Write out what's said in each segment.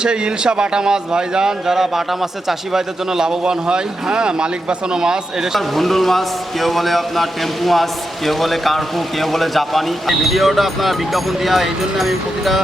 সেই ইলশা বাটা মাছ, ভাইজান, যারা বাটা মাছের চাষি ভাইদের জন্য লাভবান হয় হ্যাঁ মালিক বাঁচানো মাছ, এটা ভুন্ডুল মাছ, কেউ বলে আপনার টেম্পু মাছ, কেউ বলে কার্পু, কেউ বলে জাপানি। এই ভিডিওটা আপনার বিজ্ঞাপন দেওয়া এই জন্য আমি প্রতিটা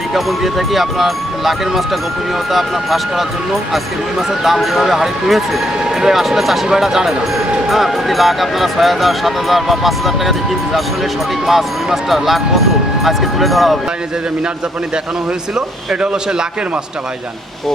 বিজ্ঞাপন দিয়ে থাকি আপনার লাখের মাছটা গোপনীয়তা আপনার ফাঁস করার জন্য। আজকে রুই মাছের দাম যেভাবে হারে কমেছে, এটা আসলে চাষি ভাইরা জানে না। হ্যাঁ প্রতি লাখ আপনারা ছয় হাজার, সাত হাজার বা পাঁচ হাজার টাকা দিয়ে কিনতেছে আসলে সঠিক মাছ, রুই মাছটা লাখ কত আজকে তুলে ধরা হবে। লাইনে যে মিনার জাপানি দেখানো হয়েছিল, এটা হলো সে লাখের মাছটা, ভাইজান। ও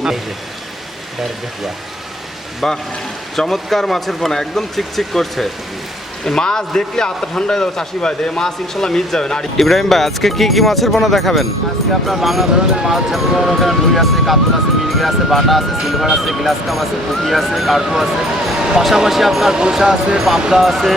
বাহ, চমৎকার মাছের পোনা, একদম চিকচিক করছে। মাছ দেখলে আত্মা ঠান্ডা হয়ে যাবে চাষি ভাইদের মাছ ইনশাল্লাহ মিট যাবে না আর ইব্রাহিম ভাই আজকে কি কি মাছের পোনা দেখাবেন? আজকে আপনার বাংলা ধরনের মাছ যেমন রুই আছে কাতল আছে মিনিগের আছে বাটা আছে সিলভার আছে গ্লাস কাপ আছে পুঁটি আছে কার্পু আছে। পাশাপাশি আপনার গোসা আছে পাবদা আছে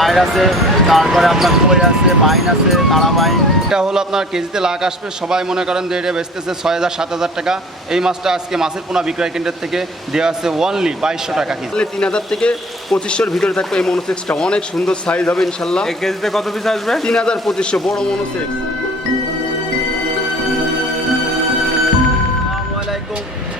আয়ের আছে তারপরে আপনার কই আছে বাইন আছে তারা বাইন এটা হলো আপনার কেজিতে লাখ আসবে। সবাই মনে করেন যে এটা বেচতেছে ছয় হাজার সাত হাজার টাকা। এই মাছটা আজকে মাছের পোনা বিক্রয় কেন্দ্রের থেকে দেওয়া আছে ওনলি বাইশশো টাকা কেজি। তিন হাজার থেকে পঁচিশশোর ভিতরে থাকবে এই মনোসেক্সটা। অনেক সুন্দর সাইজ হবে ইনশাল্লাহ। কেজিতে কত পিস আসবে? তিন হাজার পঁচিশশো বড় মনোসেক্স।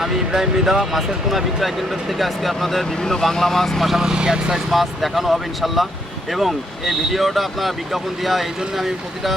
আমি ইব্রাহিম মৃধা। মাছের পোনা বিক্রয় কেন্দ্র থেকে আজকে আপনাদের বিভিন্ন বাংলা মাছ পাশাপাশি ক্যাট সাইজ মাছ দেখানো হবে ইনশাল্লাহ। এবং এই ভিডিওটা আপনার বিজ্ঞাপন দেওয়া এই জন্য আমি প্রতিটা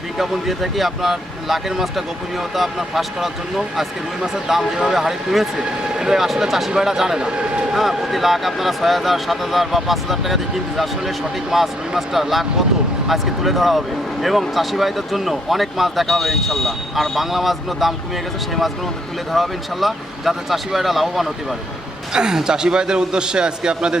বিজ্ঞাপন দিয়ে থাকি আপনার লাখের মাছটা গোপনীয়তা আপনার ফাঁস করার জন্য। আজকে রুই মাছের দাম যেভাবে হারে কমেছে, এটা আসলে চাষি ভাইরা জানে না। হ্যাঁ প্রতি লাখ আপনারা ছয় হাজার, সাত হাজার বা পাঁচ হাজার টাকা দিয়ে কিনতেছে আসলে সঠিক মাছ, রুই মাছটা লাখ কত, আজকে তুলে ধরা হবে। এবং চাষি ভাইদের জন্য অনেক মাছ দেখা হবে, ইনশাল্লাহ। আর বাংলা মাছগুলোর দাম কমিয়ে গেছে, সেই মাছগুলো তুলে ধরা হবে, ইনশাল্লাহ, যাতে চাষি ভাইরা লাভবান হতে পারে। চাষি ভাইদের উদ্দেশ্যে আজকে আপনাদের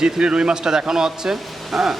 জি থ্রি রুই মাছটা দেখানো হচ্ছে। হ্যাঁ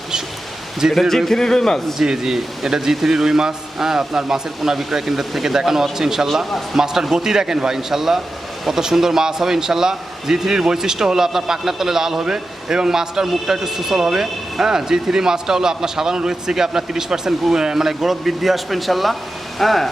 এটা জি থ্রি রুই মাছ? জি জি এটা জি থ্রি রুই মাছ। হ্যাঁ আপনার মাছের পোনা বিক্রয় কেন্দ্র থেকে দেখানো হচ্ছে ইনশাল্লাহ। মাছটার গতি দেখেন ভাই ইনশাল্লাহ। কত সুন্দর মাছ হবে ইনশাল্লাহ। জি থ্রির বৈশিষ্ট্য হলো আপনার পাকনার তলে লাল হবে এবং মাছটার মুখটা একটু সুসল হবে। হ্যাঁ জি থ্রি মাছটা হলো আপনার সাধারণ রুইর থেকে আপনার তিরিশ পার্সেন্ট মানে গ্রোথ বৃদ্ধি আসবে ইনশাল্লাহ। হ্যাঁ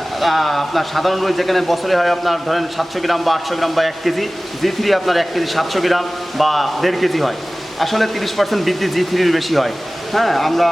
আপনার সাধারণ রুই যেখানে বছরে হয় আপনার ধরেন সাতশো গ্রাম বা আটশো গ্রাম বা এক কেজি জি থ্রি আপনার এক কেজি সাতশো গ্রাম বা দেড় কেজি হয়। আসলে তিরিশ পার্সেন্ট বৃদ্ধি জি থ্রির বেশি হয়। হ্যাঁ আমরা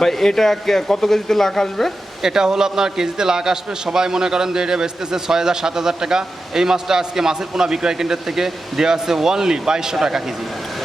ভাই এটা কত কেজিতে লাখ আসবে? এটা হলো আপনার কেজিতে লাখ আসবে। সবাই মনে করেন যে এটা বেচতেছে ছয় হাজার সাত হাজার টাকা। এই মাছটা আজকে মাছের পোনা বিক্রয় কেন্দ্রের থেকে দেওয়া আছে ওনলি বাইশশো টাকা কেজি।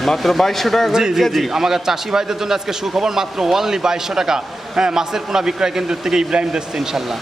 মাত্র বাইশশো টাকা জি জি জি। আমাদের চাষি ভাইদের জন্য আজকে সুখবর মাত্র ওনলি বাইশশো টাকা। হ্যাঁ মাছের পোনা বিক্রয় কেন্দ্রের থেকে ইব্রাহিম দিচ্ছে ইনশাল্লাহ।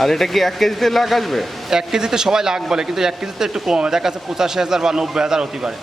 আর এটা কি এক কেজিতে লাখ আসবে? এক কেজিতে সবাই লাখ বলে কিন্তু এক কেজিতে একটু কম দেখা যাচ্ছে পঁচাশি হাজার বা নব্বই হাজার হতে পারে।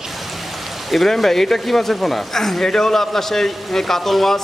ইব্রাহিম ভাই এটা কি মাছের পোনা? এটা হলো আপনার সেই কাতল মাছ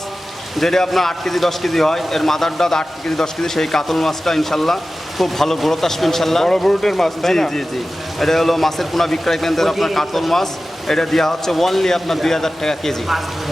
যেটা আপনার আট কেজি দশ কেজি হয়। এর মাদার ডাদ আট কেজি দশ কেজি সেই কাতল মাছটা ইনশাল্লাহ খুব ভালো গ্রোথ আসবে ইনশাল্লাহ। বড় বড়ুটের মাছ তাই জি না? জি জি। এটা হলো মাছের পোনা বিক্রয় কেন্দ্রের আপনার কাতল মাছ। এটা দেওয়া হচ্ছে ওনলি আপনার দুই হাজার টাকা কেজি।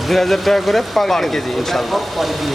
দুই হাজার টাকা করে পার কেজি। ইনশাল্লাহ।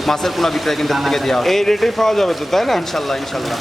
মাছের পোনা বিক্রয় কেন্দ্র থেকে দেওয়া হবে এই রেটেই পাওয়া যাবে তো তাই না? ইনশাল্লাহ ইনশাল্লাহ।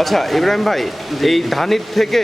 আচ্ছা ইব্রাহিম ভাই এই ধানির থেকে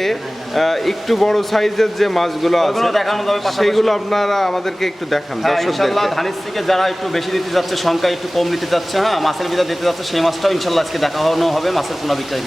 একটু বড় সাইজের যে মাছগুলো আছে ওগুলো দেখানো যাবে পাশাপাশি। আপনারা আমাদেরকে একটু দেখান হ্যাঁ ইনশাল্লাহ ধানের থেকে যারা একটু বেশি দিতে যাচ্ছে সংখ্যা একটু কম নিতে যাচ্ছে হ্যাঁ মাছের ভিতরে দিতে যাচ্ছে সেই মাছটাও ইনশাল্লাহ আজকে দেখানো হবে মাছের পোনা বিক্রয়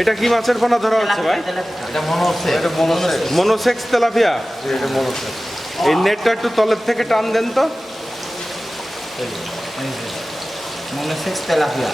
এটা কি মাছের পোনা ধরা হচ্ছে ভাই? এটা মনে মনে মনোসেক্স তেলাপিয়া? এই নেটটা একটু তলের থেকে টান দেন তো। মনে হচ্ছে তেলাপিয়া।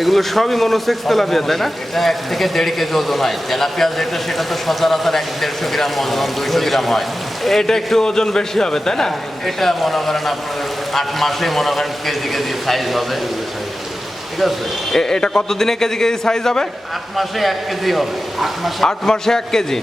এগুলো সবই মনোসেক্স তেলাপিয়া তাই না? এটা এক থেকে দেড় কেজি ওজন হয়। তেলাপিয়া যেটা সেটা তো সচরাচর এক দেড়শো গ্রাম ওজন দুইশো গ্রাম হয়। এটা একটু ওজন বেশি হবে তাই না? এটা মনে করেন আপনার আট মাসে মনে করেন কেজি কেজি সাইজ হবে। ঠিক আছে? এটা কত দিনে কেজি কেজি সাইজ হবে? আট মাসে এক কেজি হবে। আট মাসে এক কেজি?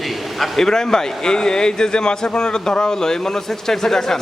ইব্রাহিম ভাই এই এই যে যে মাছের পোনাটা ধরা হলো এই মনোসেক্সটা একটু দেখান।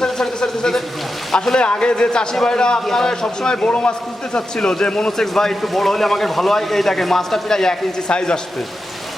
আসলে আগে যে চাষি ভাইরা আপনারা সবসময় বড় মাছ তুলতে চাচ্ছিল যে মনোসেক্স ভাই একটু বড় হলে আমাকে ভালো হয় এই দেখেন মাছটা প্রায় এক ইঞ্চি সাইজ আসবে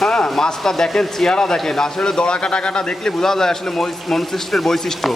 হ্যাঁ মাছটা দেখেন চেহারা দেখেন। আসলে দড়া কাটা কাটা দেখলে বোঝা যায় আসলে মনোসেক্সের বৈশিষ্ট্য।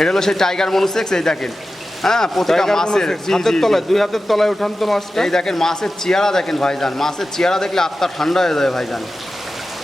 এটা হলো সেই টাইগার মনোসেক্স এই দেখেন। হ্যাঁ প্রতিটা মাছের। হাতের। তলায় দুই হাতের তলায় উঠান তো মাছটা। এই দেখেন মাছের চেহারা দেখেন ভাইজান। মাছের চেহারা দেখলে আত্মা ঠান্ডা হয়ে যায় ভাইজান।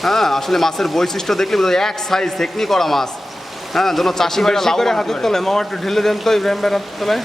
হ্যাঁ আসলে মাছের বৈশিষ্ট্য দেখলে এক সাইজ টেকনি করা মাছ। হ্যাঁ যেন চাষি ভাইরা করে হাতের তলায় মামা একটু ঢেলে দেন তো ইব্রাহিম ভাই হাতের তলায়।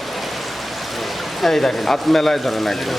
এই দেখেন। হাত মেলায় ধরেন একদম।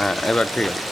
হ্যাঁ এবার ঠিক। আছে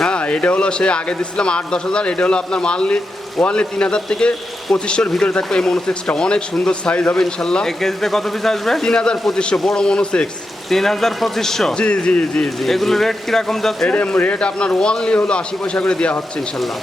হ্যাঁ এটা হলো সে আগে দিছিলাম আট দশ হাজার এটা হলো আপনার মানলি ওয়ানলি তিন হাজার থেকে পঁচিশশোর ভিতরে থাকবে এই মনোসেক্সটা। অনেক সুন্দর সাইজ হবে ইনশাল্লাহ। কেজিতে কত পিস আসবে? তিন হাজার পঁচিশশো বড় মনোসেক্স। তিন হাজার পঁচিশশো? জি জি জি জি এগুলো রেট কীরকম যাচ্ছে? এর রেট আপনার ওনলি হলো আশি পয়সা করে দেওয়া হচ্ছে ইনশাল্লাহ।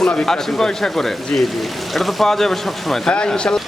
পোনা বিক্রি আশি পয়সা করে? জি জি। এটা তো পাওয়া যাবে সবসময় হ্যাঁ ইনশাল্লাহ।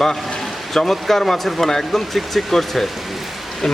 বাহ চমৎকার মাছের পোনা একদম চিকচিক করছে।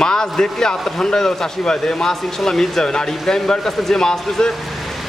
মাছ দেখলে আত্মা ঠান্ডা হয়ে যাবে চাষি ভাইদের মাছ ইনশাল্লাহ মিট যাবে না। আর ইব্রাহিম ভাইয়ের কাছে যে মাছ পেয়েছে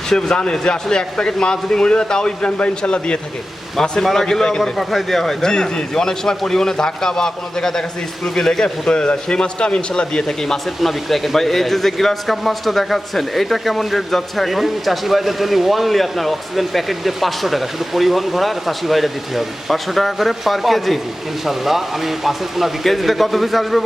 সে জানে যে আসলে এক প্যাকেট মাছ যদি মরে যায় তাও ইব্রাহিম ভাই ইনশাল্লাহ দিয়ে থাকে। মাছের মারা গেলেও আবার পাঠাই দেওয়া হয় জি? জি জি অনেক সময় পরিবহনে ধাক্কা বা কোনো জায়গায় দেখা যাচ্ছে স্ক্রুপি লেগে ফুটো হয়ে যায়। সেই মাছটা আমি ইনশাল্লাহ দিয়ে থাকি মাছের পোনা বিক্রয় ভাই এই যে যে গ্লাস কাপ মাছটা দেখাচ্ছেন এটা কেমন রেট যাচ্ছে এখন? চাষি ভাইদের জন্য ওয়ানলি আপনার অক্সিজেন প্যাকেট দিয়ে পাঁচশো টাকা শুধু পরিবহন ভরা আর চাষি ভাইরা দিতে হবে। পাঁচশো টাকা করে পার কেজি? ইনশাল্লাহ আমি মাছের পোনা বিক্রি কেজিতে কত পিস আসবে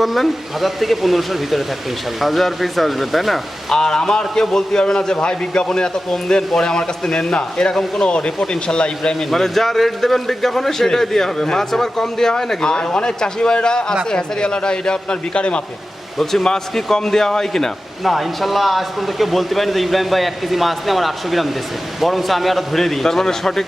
বললেন? হাজার থেকে পনেরোশোর ভিতরে থাকবে ইনশাল্লাহ হাজার পিস আসবে তাই না? আর আমার কেউ বলতে পারবে না যে ভাই বিজ্ঞাপনে এত কম দেন পরে আমার কাছ থেকে নেন না। এরকম কোনো রিপোর্ট ইনশাল্লাহ ইব্রাহিমের মানে যা রেট দেবেন বিজ্ঞাপনে সেটাই দেওয়া হবে। মাছ আবার কম দেওয়া হয় নাকি আর অনেক চাষি ভাইরা আছে হ্যাসারিওয়ালারা এটা আপনার বিকারে মাপে। বলছি মাছ কি কম দেওয়া হয় কিনা? না ইনশাল্লাহ আজ পর্যন্ত কেউ বলতে পারেনি যে ইব্রাহিম ভাই এক কেজি মাছ নিয়ে আমার আটশো গ্রাম দিয়েছে। বরং আমি আরও ধরে দিই তার মানে সঠিক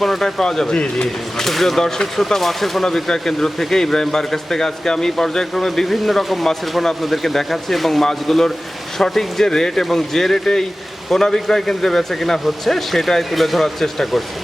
পণ্যটাই পাওয়া যাবে। জি জি সুপ্রিয় দর্শক শ্রোতা মাছের পোনা বিক্রয় কেন্দ্র থেকে ইব্রাহিম বার কাছ থেকে আজকে আমি পর্যায়ক্রমে বিভিন্ন রকম মাছের পোনা আপনাদেরকে দেখাচ্ছি এবং মাছগুলোর সঠিক যে রেট এবং যে রেটে এই পোনা বিক্রয় কেন্দ্রে বেচা কিনা হচ্ছে সেটাই তুলে ধরার চেষ্টা করছি।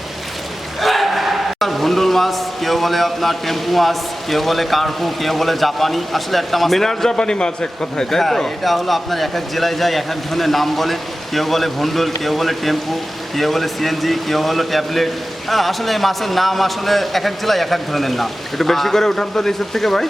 ভন্ডল মাছ কেউ বলে আপনার টেম্পু মাছ কেউ বলে কার্পু কেউ বলে জাপানি আসলে একটা মাছ মিনার জাপানি মাছ এক কথায় তাই তো? হ্যাঁ, এটা হলো আপনার এক এক জেলায় যায় এক এক ধরনের নাম বলে। কেউ বলে ভন্ডল কেউ বলে টেম্পু কেউ বলে সিএনজি কেউ হলো ট্যাবলেট। হ্যাঁ আসলে এই মাছের নাম আসলে এক এক জেলায় এক এক ধরনের নাম। একটু বেশি করে উঠান তো নিচের থেকে ভাই।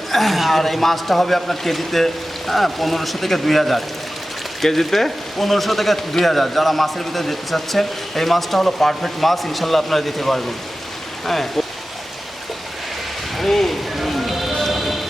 আর এই মাছটা হবে আপনার কেজিতে হ্যাঁ পনেরোশো থেকে দুই হাজার। কেজিতে? পনেরোশো থেকে দুই হাজার। যারা মাছের ভিতরে যেতে চাচ্ছেন এই মাছটা হলো পারফেক্ট মাছ ইনশাল্লাহ আপনারা দিতে পারবেন। হ্যাঁ।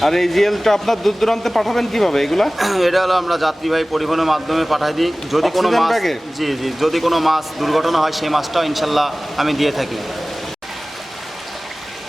আর এই জিএলটা আপনার দূর দূরান্তে পাঠাবেন কীভাবে এগুলা? এটা হলো আমরা যাত্রীবাহী পরিবহনের মাধ্যমে পাঠাই দিই। যদি কোনো মাছ জি জি। যদি কোনো মাছ দুর্ঘটনা হয় সেই মাছটাও ইনশাল্লাহ আমি দিয়ে থাকি।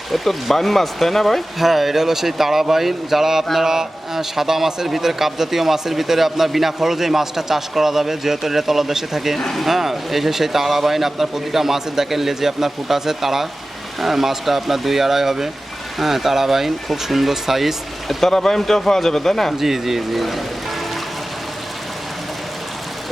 এ তো বাইম মাছ তাই না ভাই? হ্যাঁ এটা হলো সেই তারাবাইন যারা আপনারা সাদা মাছের ভিতরে কাপ জাতীয় মাছের ভিতরে আপনার বিনা খরচে মাছটা চাষ করা যাবে যেহেতু এটা তলদেশে থাকে হ্যাঁ যে সেই তারাবাইন আপনার প্রতিটা মাছের দেখেন লেজে আপনার ফুট আছে তারা হ্যাঁ মাছটা আপনার দুই আড়াই হবে হ্যাঁ তারাবাইন খুব সুন্দর সাইজ তারা বাইমটাও পাওয়া যাবে তাই না? জি জি জি জি।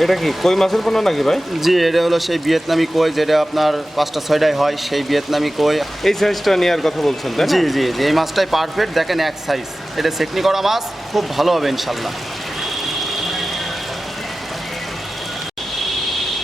এটা কি? কই মাছের পোনা নাকি ভাই? জি এটা হলো সেই ভিয়েতনামি কই যেটা আপনার পাঁচটা ছয়টায় হয় সেই ভিয়েতনামি কই। এই সাইজটা নেওয়ার কথা বলছেন তাই না? জি জি জি এই মাছটাই পারফেক্ট দেখেন এক সাইজ এটা সেকনি করা মাছ খুব ভালো হবে ইনশাল্লাহ।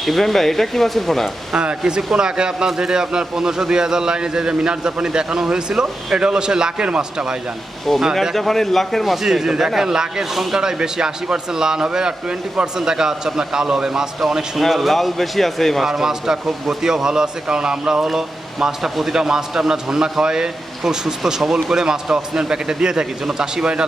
ইব্রাহিম ভাই এটা কি মাছের পোনা? হ্যাঁ কিছুক্ষণ আগে আপনার যেটা আপনার পনেরোশো দুই হাজার লাইনে যেটা মিনার জাপানি দেখানো হয়েছিল এটা হলো সে লাখের মাছটা ভাইজান। ও হ্যাঁ, মিনার জাপানের লাখের মাছ দেখেন লাখের সংখ্যাটাই বেশি আশি পার্সেন্ট লাল হবে আর টোয়েন্টি পার্সেন্ট দেখা যাচ্ছে আপনার কালো হবে। মাছটা অনেক সুন্দর হ্যাঁ লাল বেশি আছে এই আর মাছটা। খুব গতিও ভালো আছে কারণ আমরা হলো মাছটা প্রতিটা মাছটা আমরা ঝর্ণা খাওয়ায়ে খুব সুস্থ সবল করে মাছটা অক্সিজেন প্যাকেটে দিয়ে থাকি। যেন চাষি ভাইরা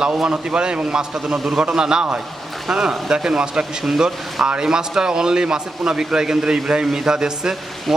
লাভবান হতে পারে এবং মাছটা যেন দুর্ঘটনা না হয়। হ্যাঁ দেখেন মাছটা কি সুন্দর। আর এই মাছটা অনলি মাছের পোনা বিক্রয় কেন্দ্রে ইব্রাহিম মিধা দিচ্ছে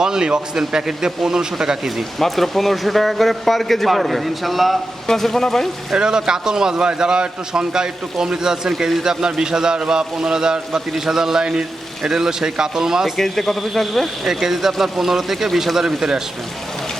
অনলি অক্সিজেন প্যাকেট দিয়ে পনেরোশো টাকা কেজি। মাত্র পনেরোশো টাকা করে পার কেজি পড়বে। ইনশাল্লাহ। মাছের পোনা ভাই? এটা হলো কাতল মাছ ভাই যারা একটু সংখ্যা একটু কম নিতে যাচ্ছেন কেজিতে আপনার বিশ হাজার বা পনেরো হাজার বা তিরিশ হাজার লাইনের এটা হলো সেই কাতল মাছ। কেজিতে কত পিস আসবে? এই কেজিতে আপনার পনেরো থেকে বিশ হাজারের ভিতরে আসবে।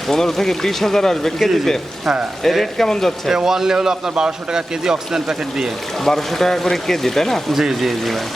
পনেরো থেকে বিশ হাজার আসবে কেজিতে? হ্যাঁ। রেট কেমন যাচ্ছে? ওয়ান হলো আপনার বারোশো টাকা কেজি অক্সিজেন প্যাকেট দিয়ে। বারোশো টাকা করে কেজি তাই না? জি জি জি ভাই।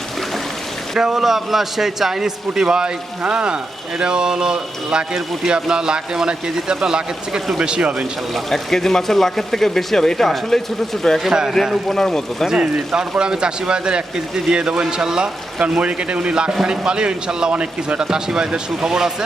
এটা হলো আপনার সেই চাইনিজ পুটি ভাই হ্যাঁ? এটা হলো লাখের পুটি আপনার লাখে মানে কেজিতে আপনার লাখের থেকে একটু বেশি হবে ইনশাল্লাহ। এক কেজি মাছের লাখের থেকে বেশি হবে। এটা হ্যাঁ। আসলেই ছোট ছোট একেবারে হ্যাঁ, হ্যাঁ। মতো তাই জি জি। তারপরে আমি চাষি ভাইদের এক কেজিতে দিয়ে দেবো ইনশাল্লাহ। কারণ মরি কেটে উনি লাখ খানিক পালিও ইনশাল্লাহ অনেক কিছু। এটা চাষি ভাইদের সুখবর আছে।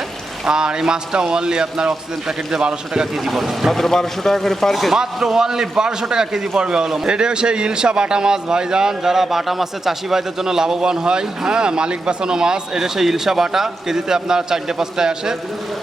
আর এই মাছটা ওনলি আপনার অক্সিজেন প্যাকেট দিয়ে বারোশো টাকা কেজি পড়বে। মাত্র বারোশো টাকা করে পার কেজি? মাত্র অনলি বারোশো টাকা কেজি পড়বে হলো। এটাও সেই ইলশা বাটা মাছ ভাইজান। যারা বাটা মাছের চাষি ভাইদের জন্য লাভবান হয় হ্যাঁ? মালিক বাঁচানো মাছ এটা সেই ইলশা বাটা কেজিতে আপনার চারটে পাঁচটায় আসে।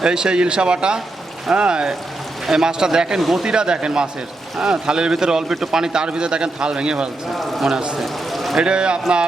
এই সেই ইলশা বাটা হ্যাঁ এই মাছটা দেখেন গতিটা দেখেন মাছের। হ্যাঁ থালের ভিতরে অল্প একটু পানি তার ভিতরে দেখেন থাল ভেঙে ফেলছে মনে হচ্ছে। এটা আপনার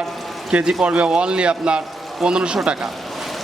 কেজি পড়বে অনলি আপনার পনেরোশো টাকা।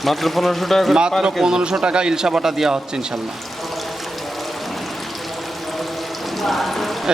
মাত্র পনেরোশো টাকা মাত্র পনেরোশো টাকা ইলশা বাটা দেওয়া হচ্ছে ইনশাল্লাহ।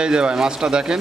এই যে ভাই মাছটা দেখেন।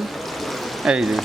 এই যে।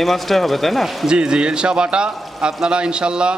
এই মাছটা হবে তাই না? জি জি ইলশা বাটা। আপনারা ইনশাল্লাহ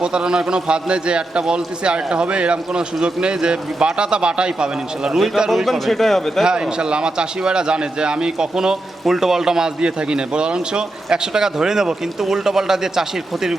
প্রতারণার কোনো ফাঁদ নেই যে একটা বলতেছি আরেকটা হবে এরকম কোনো সুযোগ নেই যে বাটা তা বাটাই পাবেন ইনশাল্লাহ রুই তা রুই। সেটাই হবে, তাই হ্যাঁ ইনশাল্লাহ আমার চাষি ভাইরা জানে যে আমি কখনো উল্টো পাল্টা মাছ দিয়ে থাকি না বরঞ্চ একশো টাকা ধরে নেব কিন্তু উল্টো পাল্টা দিয়ে চাষির ক্ষতির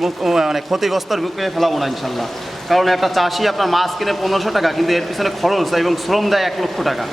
মানে ক্ষতিগ্রস্তর বুকে ফেলাবো না ইনশাল্লাহ। কারণ একটা চাষি আপনার মাছ কিনে পনেরোশো টাকা কিন্তু এর পিছনে খরচ এবং শ্রম দেয় এক লক্ষ টাকা।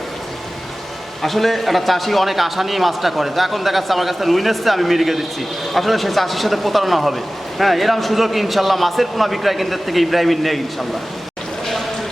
আসলে একটা চাষি অনেক আশা নিয়ে মাছটা করে। তো এখন দেখাচ্ছে আমার কাছে এসছে আমি মেরিকে দিচ্ছি। আসলে সে চাষির সাথে প্রতারণা হবে। হ্যাঁ এরকম সুযোগ ইনশাল্লাহ মাছের পোনা বিক্রয় কেন্দ্রের থেকে ইব্রাহিমের নেই ইনশাল্লাহ।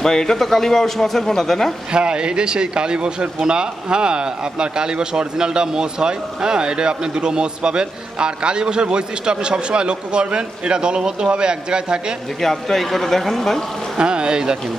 ভাই এটা তো কালীবাউস মাছের পোনা তাই না? হ্যাঁ এইটাই সেই কালীবসের পোনা। হ্যাঁ আপনার কালীবস অরিজিনালটা মোষ হয়। হ্যাঁ এটা আপনি দুটো মোষ পাবেন। আর কালীবসের বৈশিষ্ট্য আপনি সবসময় লক্ষ্য করবেন এটা দলবদ্ধভাবে এক জায়গায় থাকে। দেখি আপটা এই করে দেখান ভাই। হ্যাঁ এই দেখেন।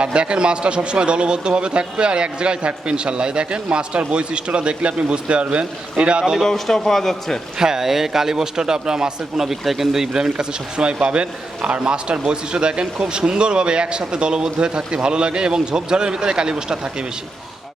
আর দেখেন মাছটা সবসময় দলবদ্ধভাবে থাকবে আর এক জায়গায় থাকবে ইনশাল্লাহ। এই দেখেন মাছটার বৈশিষ্ট্যটা দেখলে আপনি বুঝতে পারবেন। এটা কালীবস্টাও পাওয়া যাচ্ছে। হ্যাঁ এই কালীবস্ত্রটা আপনার মাছের পোনা বিক্রয় কেন্দ্র ইব্রাহিমের কাছে সবসময় পাবেন। আর মাছটার বৈশিষ্ট্য দেখেন খুব সুন্দরভাবে একসাথে দলবদ্ধ হয়ে থাকতে ভালো লাগে এবং ঝোপঝাড়ের ভিতরে কালীবস্টা থাকে বেশি।